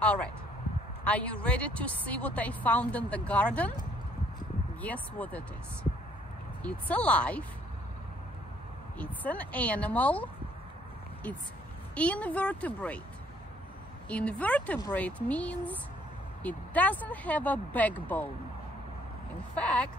All right. Are you ready to see what I found in the garden? Guess what it is? It's alive. It's an animal. It's invertebrate. Invertebrate means it doesn't have a backbone. In fact,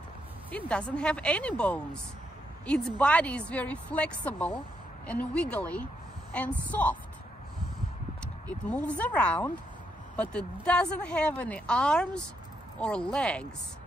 it doesn't have any bones. Its body is very flexible and wiggly and soft. It moves around, but it doesn't have any arms or legs.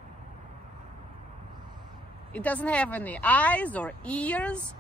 It doesn't have any eyes or ears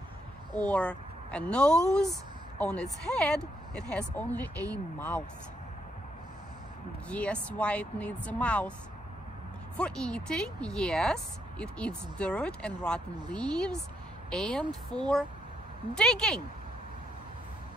or a nose on its head. It has only a mouth. Guess why it needs a mouth? For eating, yes, it eats dirt and rotten leaves, and for digging.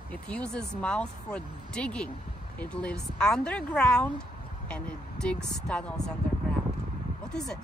It uses mouth for digging. It lives underground and it digs tunnels underground. What is it?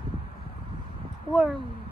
Worm.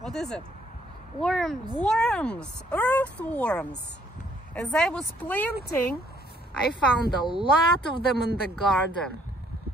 What is it? Worms. Worms, earthworms. As I was planting, I found a lot of them in the garden.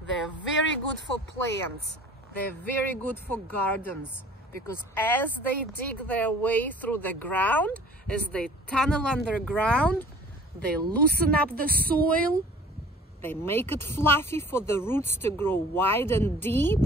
They're very good for plants. They're very good for gardens because as they dig their way through the ground, as they tunnel underground, they loosen up the soil, they make it fluffy for the roots to grow wide and deep,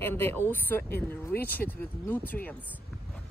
and they also enrich it with nutrients.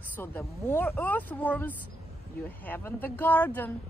So the more earthworms you have in the garden,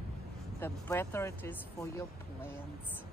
the better it is for your plants.